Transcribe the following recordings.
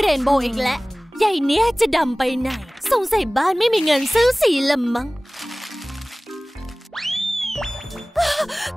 เรนโบว์อีกแล้วใหญ่เนี้ยจะดำไปไหน สงสัยบ้านไม่มีเงินซื้อสีละมั้ง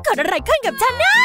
เกิดอะไรขึ้นกับฉันนะ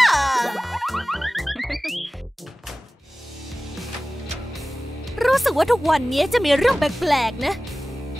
รู้สึกว่าทุกวันนี้จะมีเรื่องแปลกๆนะ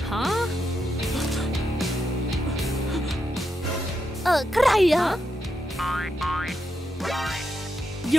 ฮะ เออใครอะโย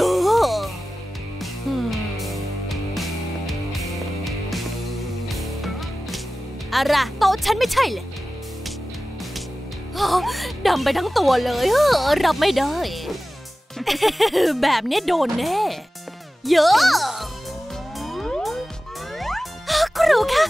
อะไรโต๊ะฉันไม่ใช่เลยอ้าวดำไปทั้งตัวเลยเออรับไม่ได้ แบบนี้โดนแน่ เยอะครูค่ะ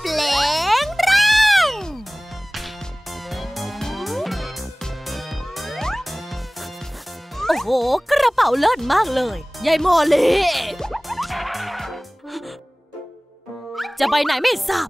แปลงร่างโอ้โห กระเป๋าเลิศมากเลย ยายโมลี จะไปไหนไม่ทราบ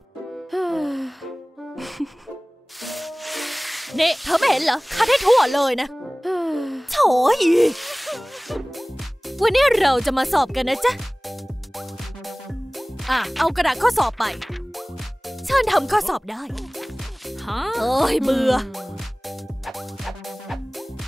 นี่เธอไม่เห็นเหรอคัดให้ทั่วเลยนะโถยวันนี้เราจะมาสอบกันนะจ๊ะ อะ เอากระดาษข้อสอบไปเชิญทำข้อสอบได้ฮะเอ้ยเบื่อ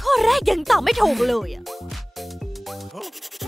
ข้อแรกยังตอบไม่ถูกเลยอะ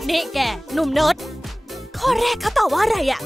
นี่แก หนุ่มเนิร์ดข้อแรกเขาตอบว่าอะไรอะ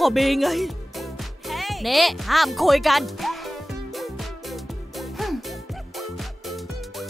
ข้อเบไงนี่ห้ามคุยกัน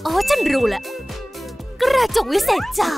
อ๋อ ฉันรู้แล้วกระจกวิเศษจ๋า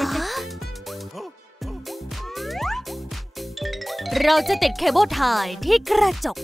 เราจะติดเคเบิลไทยที่กระจก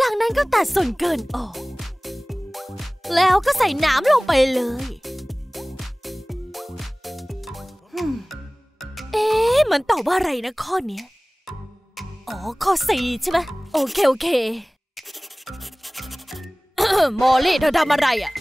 จากนั้นก็ตัดส่วนเกินออก แล้วก็ใส่น้ำลงไปเลย มันตอบว่าอะไรนะข้อเนี้ย อ๋อ ข้อสี่ใช่ไหมโอเค โอเค มอลลี่เธอทำอะไรอะ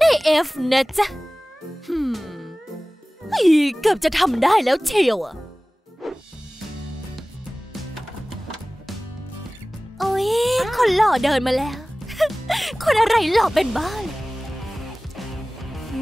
ได้เอฟนะจ๊ะฮึมเฮ้ยเกือบจะทำได้แล้วเชียวอะโอ้ยคนหล่อเดินมาแล้ว คนอะไรหล่อเป็นบ้าน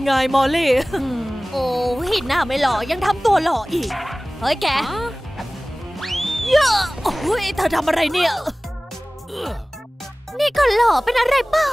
ไงมอลลี่ โอ้ยหน้าไม่หล่อยังทำตัวหล่ออีก เฮ้ยแกฮะเยอะโอ้ยเธอทำอะไรเนี่ย นี่คนหล่อเป็นอะไรเปล่า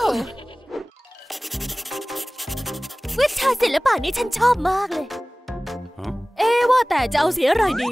วิชาศิลปะนี้ฉันชอบมากเลย เอ๊ะว่าแต่จะเอาสีอะไรดี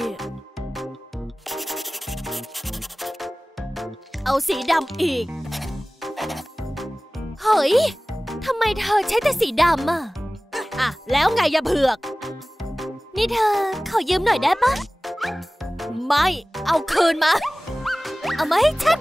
เอาสีดำอีก เฮ้ยทำไมเธอใช้แต่สีดำอะ อะ แล้วไงอย่าเผือก นี่เธอขอยืมหน่อยได้ปะไม่ เอาคืนมา เอามาให้ฉัน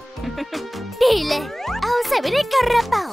ดีเลย เอาใส่ไว้ในกระเป๋า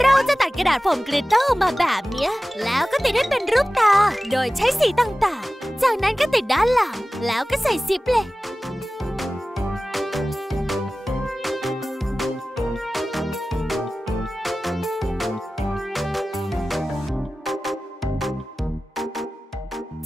เราจะตัดกระดาษโฟมกลิตเตอร์มาแบบเนี้ย แล้วก็ติดให้เป็นรูปตา โดยใช้สีต่างๆ จากนั้นก็ติดด้านหลัง แล้วก็ใส่ซิปเลย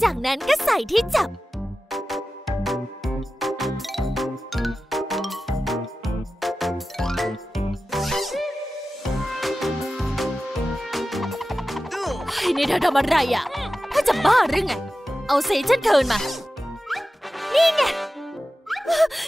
จากนั้นก็ใส่ที่จับ เฮ้ยนี่เธอทำอะไรอะถ้าจะบ้าหรือไง เอาสีฉันเคินมา นี่ไง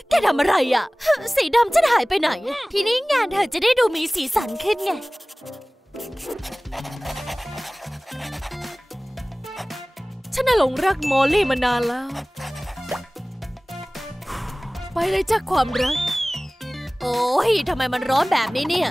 แกทำอะไรอะ สีดำฉันหายไปไหน ทีนี้งานเธอจะได้ดูมีสีสันขึ้นไง ฉันน่ะหลงรักมอลลี่มานานแล้ว ไปเลยจ้าความรัก โอ้ยทำไมมันร้อนแบบนี้เนี่ย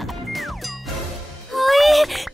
เฮ้ย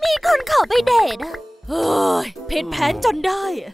มีคนขอไปเดทอะเฮ้ยผิดแผนจนได้อะ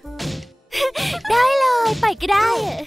ได้เลยไปก็ได้อะ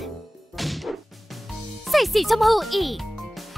ใส่สีชมพูอีก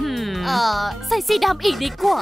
ฮึมเอ่อใส่สีดำอีกดีกว่า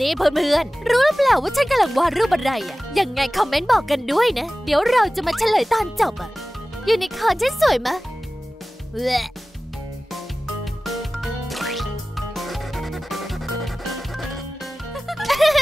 นี่เพื่อนๆ รู้หรือเปล่าว่าฉันกำลังวาดรูปอะไรอะยังไงคอมเมนต์บอกกันด้วยนะ เดี๋ยวเราจะมาเฉลยตอนจบอะยูนิคอร์นฉันสวยมะแหละ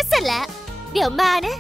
เสร็จแล้ว เดี๋ยวมานะ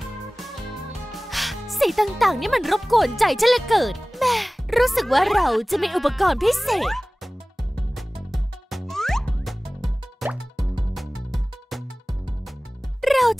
สีต่างๆ นี่มันรบกวนใจฉันเหลือเกินแม่รู้สึกว่าเราจะมีอุปกรณ์พิเศษ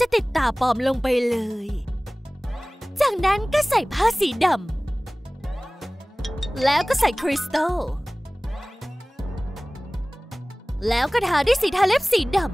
จะติดตาปลอมลงไปเลย จากนั้นก็ใส่ผ้าสีดำ แล้วก็ใส่คริสตัล แล้วก็ทาด้วยสีทาเล็บสีดำ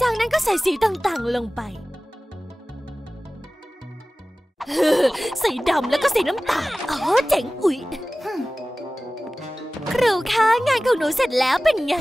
จากนั้นก็ใส่สีต่างๆลงไป สีดำแล้วก็สีน้ำตาล อ๋อ เจ๋ง อุ๊ย ครูคะงานของหนูเสร็จแล้วเป็นไง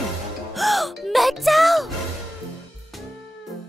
แม่เจ้า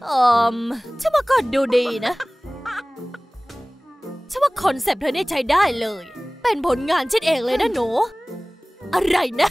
อืมฉันว่าก็ดูดีนะฉันว่าคอนเซปต์เธอเนี่ยใช้ได้เลย เป็นผลงานฉันเองเลยนะหนู อะไรนะ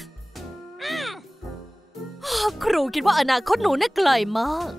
ครูคิดว่าอนาคตหนูน่ะไกลมาก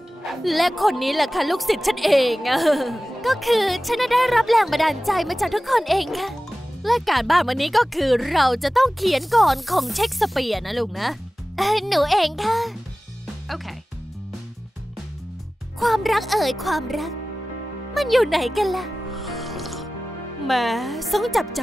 และคนนี้แหละค่ะลูกศิษย์ฉันเองอะก็คือฉันน่ะได้รับแรงบันดาลใจมาจากทุกคนเองค่ะและการบ้านวันนี้ก็คือเราจะต้องเขียนก่อนของเช็คสเปียร์นะลูกนะเอ่อ หนูเองค่ะ Okay. ความรักเอ่ยความรัก มันอยู่ไหนกันล่ะแหมสงจับใจ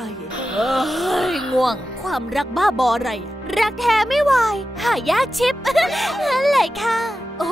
เอ้ยง่วง ความรักบ้าบออะไร รักแท้ไม่ไหวหายากชิปอะไรค่ะ โอ้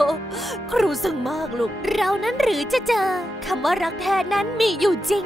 ครูซึ้งมากลูก เรานั้นหรือจะเจอคำว่ารักแท้นั้นมีอยู่จริง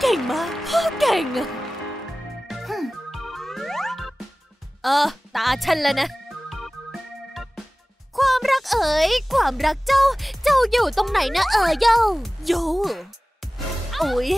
เก่งมากเก่งอะ เออ ตาฉันแล้วนะ ความรักเอ๋ย ความรักเจ้า เจ้าอยู่ตรงไหนนะเอ๋ยโยโยโอ้ย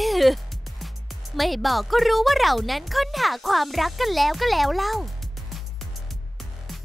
ไม่บอกก็รู้ว่าเรานั้นค้นหาความรักกันแล้วก็แล้วเล่า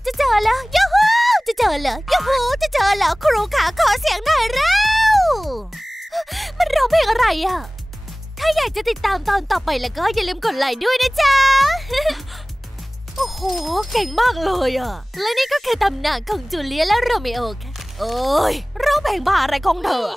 จะเจอแล้วยูฮูจะเจอเหรอยูฮูจะเจอเหรอครูขาขอเสียงหน่อยเร็วมันร้องเพลงอะไรอะ ถ้าอยากจะติดตามตอนต่อไปแล้วก็อย่าลืมกดไลค์ด้วยนะจ๊ะ โอ้โห เก่งมากเลยอะ และนี่ก็คือตำนานของจูเลียและโรเมโอค่ะโอ้ยร้องเพลงบ้าอะไรของเธอ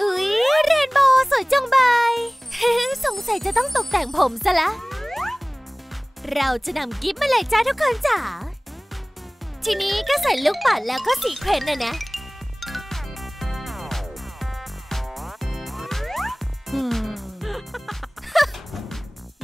อุ๊ยเรนโบว์สวยจังใบสงสัยจะต้องตกแต่งผมซะละ เราจะนำกิฟต์มาเลยจ้าทุกคนจ๋า ทีนี้ก็ใส่ลูกปัดแล้วก็สีเควนนะนะ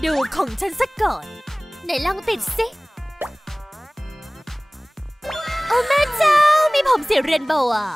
ดูของฉันสักก่อน ไหนลองติดสิ โอ้แม่เจ้า มีผมสีเรนโบว์อะ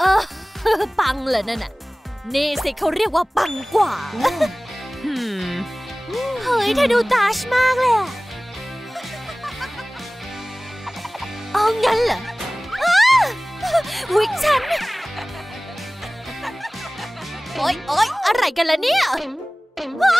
เออ ปังเหรอนั่นน่ะ นี่สิเขาเรียกว่าปังกว่า Hmm. เฮ้ยเธอดูตาชมากเลยอะเอางั้นเหรออ้าวิกฉัน โอ๊ยโอ๊ยอะไรกันล่ะเนี่ยอ้า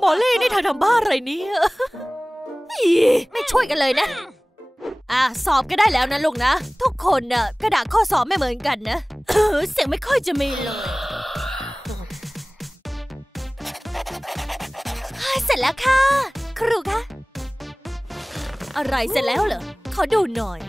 หมอเล่นี่เธอทำบ้าอะไรเนี่ยไม่ช่วยกันเลยนะ อะ สอบก็ได้แล้วนะลูกนะ ทุกคนน่ะกระดาษข้อสอบไม่เหมือนกันนะเออเสียงไม่ค่อยจะมีเลย เสร็จแล้วค่ะ ครูคะ อะไรเสร็จแล้วเหรอ ขอดูหน่อย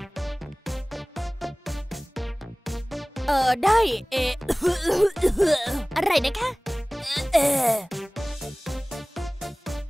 เออได้ เอ อะไรนะคะ เออ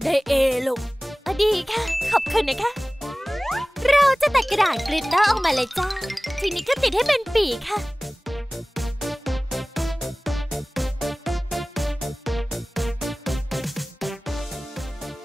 ได้เอลูกอดีค่ะ ขอบคุณนะคะ เราจะตัดกระดาษกลิตเตอร์ออกมาเลยจ้า ทีนี้ก็ติดให้เป็นปีกค่ะ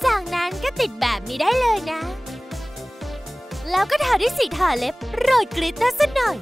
จากนั้นก็ติดแบบนี้ได้เลยนะ แล้วก็ทาด้วยสีทาเล็บโรยกลิตเตอร์สักหน่อย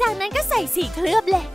จากนั้นก็ใส่สีเคลือบเลย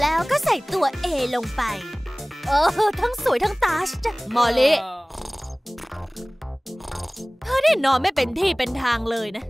แล้วก็ใส่ตัว A ลงไป เออ ทั้งสวยทั้งตาชจ้ะมอลลี่เธอนี่นอนไม่เป็นที่เป็นทางเลยนะ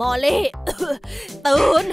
มอลลี่ตื่น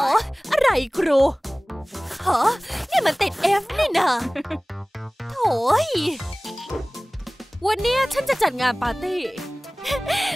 อ๋อ อะไรครูฮะนี่มันติด F นี่นาโถยวันเนี้ยฉันจะจัดงานปาร์ตี้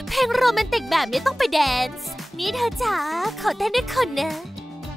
เพลงโรแมนติกแบบนี้ต้องไปแดนซ์ นี่เธอจ๋าขอเต้นด้วยคนนะ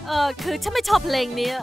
เออคือฉันไม่ชอบเพลงเนี้ย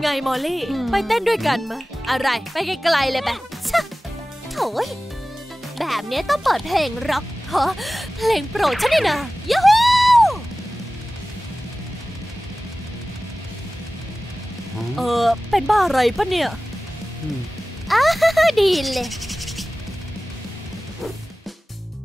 ไงมอลลี่อืมไปเต้นด้วยกันมะ อะไร ไปไกลๆเลยไปชะโถยแบบเนี้ยต้องเปิดเพลงร็อกฮะเพลงโปรดฉันนี่นะยูฮูเออเป็นบ้าอะไรปะเนี่ยดีเลย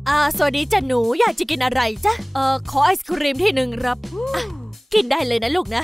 อ่าสวัสดีจ้ะหนูอยากจะกินอะไรจ๊ะเออขอไอศครีมที่หนึ่งครับอะกินได้เลยนะลูกนะ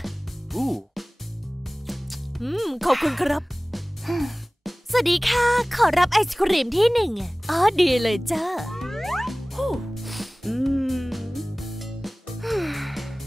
Ooh. อืมขอบคุณครับ สวัสดีค่ะ ขอรับไอศครีมที่หนึ่งอะอ๋อดีเลยจ้า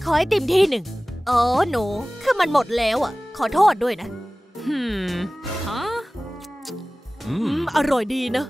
ขอไอติมที่หนึ่งอ๋อหนูคือมันหมดแล้วอะ ขอโทษด้วยนะ Hmm. Huh? อืม Mmm. อร่อยดีนะ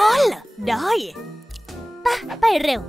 อ๋อเหรอได้ไปไปเร็ว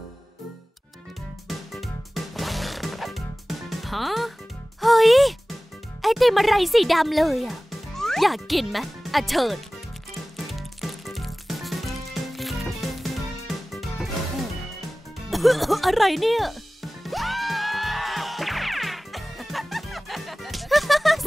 Huh? เฮ้ย ไอติมอะไรสีดำเลยอะ อยากกินไหมอะเชิญอะไรเนี่ย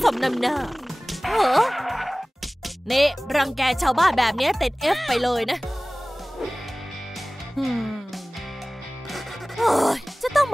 สมนำหน้าเออนี่ รังแกชาวบ้านแบบเนี้ยติด F ไปเลยนะ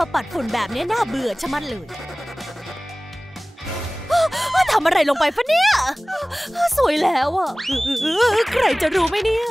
มาปัดฝุ่นแบบนี้น่าเบื่อชะมัดเลยอ้าวทำอะไรลงไปฟะเนี่ยอ้าวสวยแล้วอะเออใครจะรู้ไหมเนี่ย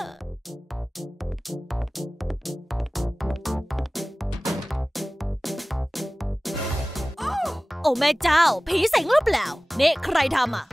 โอ้แม่เจ้า ผีสิงหรือเปล่า เนี่ยใครทำอะ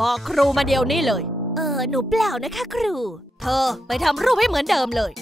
บอกครูมาเดียวนี้เลย เออ หนูเปล่านะคะครู เธอไปทำรูปให้เหมือนเดิมเลย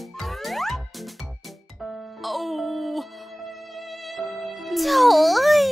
โถ่เอ้ย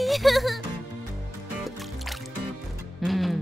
Hmm.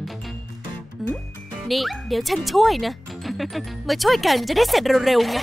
นี่ เดี๋ยวฉันช่วยนะ มาช่วยกันจะได้เสร็จเร็วๆไง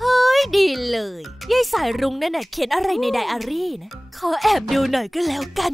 เฮ้ย ดีเลยยายสายรุ้งนั่นน่ะเขียนอะไรในไดอารี่นะ ขอแอบดูหน่อยก็แล้วกัน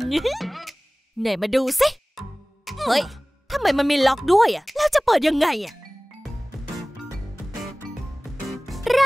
ไหนมาดูสิ เฮ้ยทำไมมันมีล็อกด้วยอะ แล้วจะเปิดยังไงอะ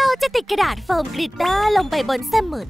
เราจะติดกระดาษโฟม glitter ลงไปบนสมุด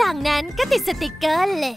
จากนั้นก็ติดสติกเกอร์เลย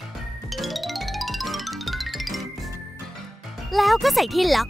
แล้วก็ใส่ที่ล็อก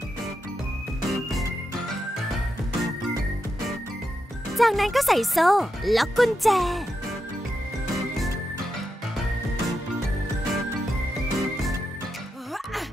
จากนั้นก็ใส่โซ่ ล็อกกุญแจ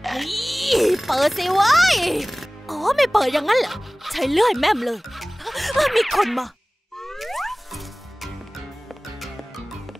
เฮ้ยเปิดสิเว้ย อ๋อ ไม่เปิดอย่างนั้นเหรอ ช้เลื่อยแม่มเลย มีคนมา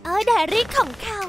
เออไดอารี่ของเขา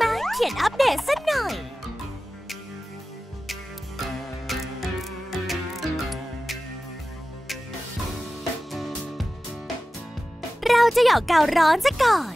มาเขียนอัปเดตสักหน่อย เราจะหยอกกาวร้อนซะก่อน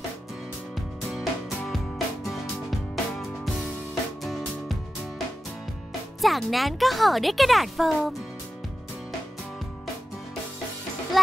จากนั้นก็ห่อด้วยกระดาษโฟม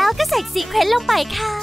แล้วก็ใส่ซีเควนต์ลงไปค่ะ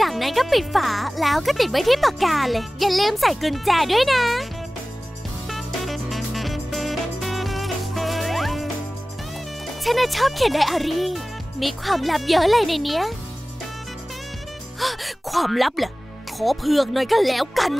จากนั้นก็ปิดฝาแล้วก็ติดไว้ที่ปากกาเลย อย่าลืมใส่กุญแจด้วยนะ ฉันน่ะชอบเขียนไดอารี่ มีความลับเยอะเลยในเนี้ย ความลับเหรอขอเผือกหน่อยก็แล้วกัน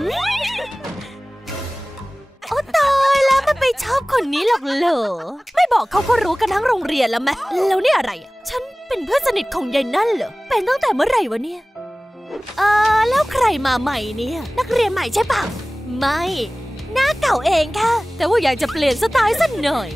ฉันไปชอบคนนี้หรอกเหรอ ไม่บอกเขาก็รู้กันทั้งโรงเรียนแล้วไหมแล้วนี่อะไร ฉันเป็นเพื่อนสนิทของยายนั่นเหรอ เป็นตั้งแต่เมื่อไหร่วะเนี่ย เออแล้วใครมาใหม่เนี่ย นักเรียนใหม่ใช่ปะไม่ หน้าเก่าเองค่ะ แต่ว่าอยากจะเปลี่ยนสไตล์สักหน่อย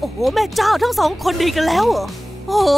โอ้โหแม่เจ้าทั้งสองคนดีกันแล้วเหรอ โอ้โห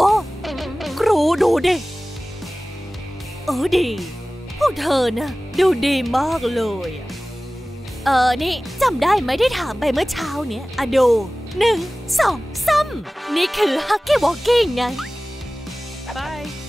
ครูดูดิ เออดี พวกเธอนะดูดีมากเลยอะ เออนี่จำได้ไหมที่ถามไปเมื่อเช้าเนี้ยอะดูหนึ่งสองซ้ำนี่คือฮักกี้วอกกิ้งไง Bye.